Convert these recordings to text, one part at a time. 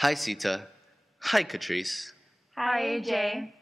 Hi, Sita. Hi, Katrice. Hi, AJ.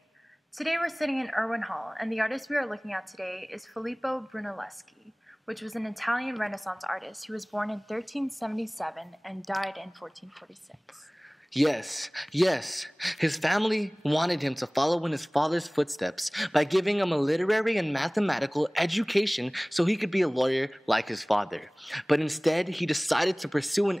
Today we're sitting in Irwin Hall, and the artist we are looking at today is Filippo Brunelleschi, which was an Italian Renaissance artist who was born in 1377 and died in 1446. Yes, yes. His family wanted him to follow in his father's footsteps by giving him a literary and mathematical education so he could be a lawyer like his father. But instead, he decided to pursue an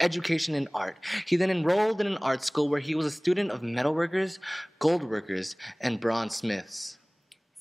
education in art. He then enrolled in an art school where he was a student of metalworkers, goldworkers, and bronze smiths.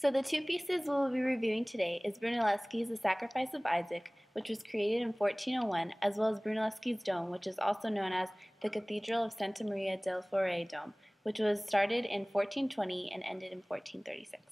So the two pieces we'll be reviewing today is Brunelleschi's The Sacrifice of Isaac, which was created in 1401, as well as Brunelleschi's Dome, which is also known as the Cathedral of Santa Maria del Fiore Dome, which was started in 1420 and ended in 1436.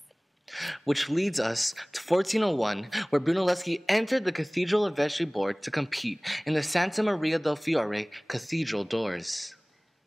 Which leads us to 1401, where Brunelleschi entered the Cathedral of Vesci board to compete in the Santa Maria del Fiore Cathedral doors.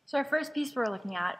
So our first piece we're looking at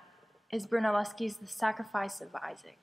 is Brunelleschi's The Sacrifice of Isaac.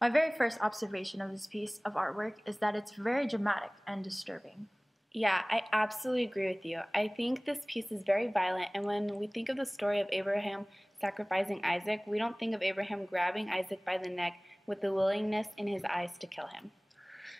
My very first observation of this piece of artwork is that it's very dramatic and disturbing. Yeah, I absolutely agree with you. I think this piece is very violent, and when we think of the story of Abraham sacrificing Isaac, we don't think of Abraham grabbing Isaac by the neck with the willingness in his eyes to kill him.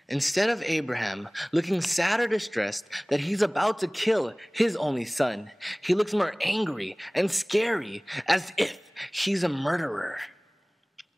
Instead of Abraham looking sad or distressed that he's about to kill his only son, he looks more angry and scary as if he's a murderer.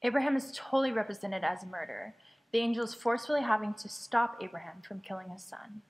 Abraham is totally represented as a murderer, the angels forcefully having to stop Abraham from killing his son.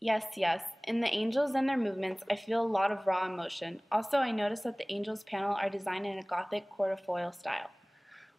Yes, yes. In the angels and their movements, I feel a lot of raw emotion. Also, I notice that the angels panel are designed in a Gothic quarterfoil style.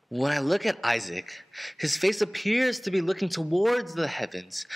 When I look at Isaac, his face appears to be looking towards the heavens,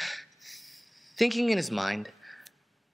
thinking in his mind,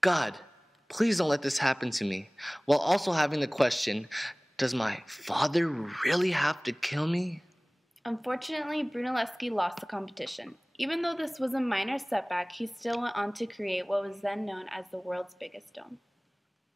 God, please don't let this happen to me, while also having the question, does my father really have to kill me? Unfortunately, Brunelleschi lost the competition. Even though this was a minor setback, he still went on to create what was then known as the world's biggest dome.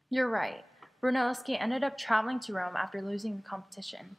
You're right. Brunelleschi ended up traveling to Rome after losing the competition.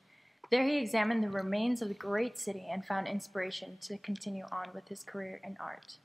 There he examined the remains of the great city and found inspiration to continue on with his career in art.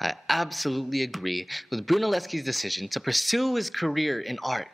I absolutely agree with Brunelleschi's decision to pursue his career in art.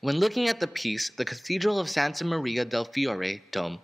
When looking at the piece, the Cathedral of Santa Maria del Fiore Dome,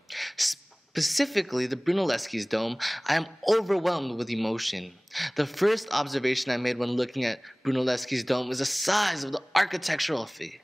specifically the Brunelleschi's dome, I am overwhelmed with emotion. The first observation I made when looking at Brunelleschi's dome is the size of the architectural feat.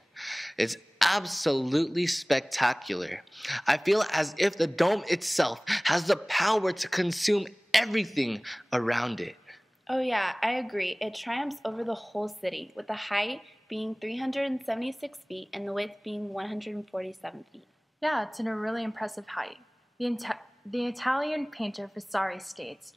It's absolutely spectacular. I feel as if the dome itself has the power to consume everything around it. Oh, yeah, I agree. It triumphs over the whole city, with the height being 376 feet and the width being 147 feet. Yeah, it's in a really impressive height. The, the Italian painter Vasari states,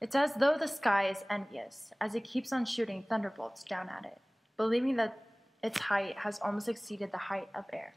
It's as though the sky is envious, as it keeps on shooting thunderbolts down at it, believing that its height has almost exceeded the height of air.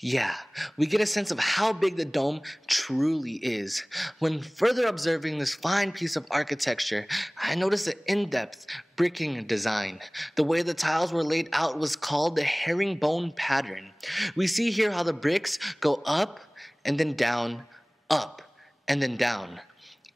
Yeah, we get a sense of how big the dome truly is. When further observing this fine piece of architecture, I noticed the in depth bricking design. The way the tiles were laid out was called the herringbone pattern. We see here how the bricks go up and then down, up and then down.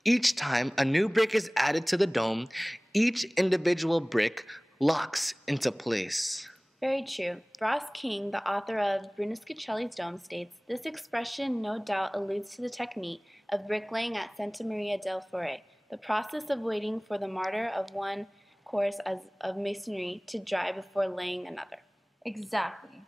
Each time a new brick is added to the dome, each individual brick locks into place. Very true. Ross King, the author of Brunelleschi's Dome, states this expression no doubt alludes to the technique of bricklaying at Santa Maria del Fiore, the process of waiting for the mortar of one course as of masonry to dry before laying another. Exactly.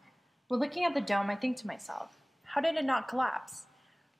When looking at the dome, I think to myself, how did it not collapse?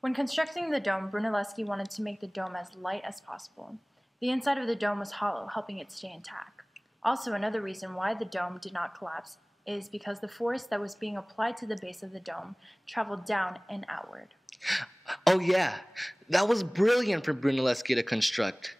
When constructing the dome, Brunelleschi wanted to make the dome as light as possible. The inside of the dome was hollow, helping it stay intact. Also, another reason why the dome did not collapse is because the force that was being applied to the base of the dome traveled down and outward. Oh, yeah, that was brilliant for Brunelleschi to construct.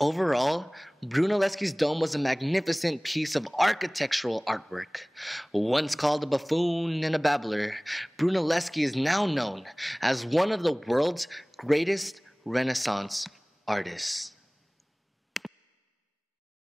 Overall, Brunelleschi's dome was a magnificent piece of architectural artwork. Once called a buffoon and a babbler, Brunelleschi is now known as one of the world's greatest Renaissance artists.